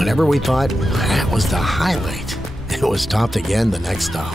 Whenever we thought that was the highlight, it was topped again the next stop.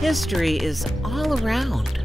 History is all around.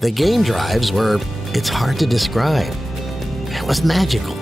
The game drives were, it's hard to describe. It was magical.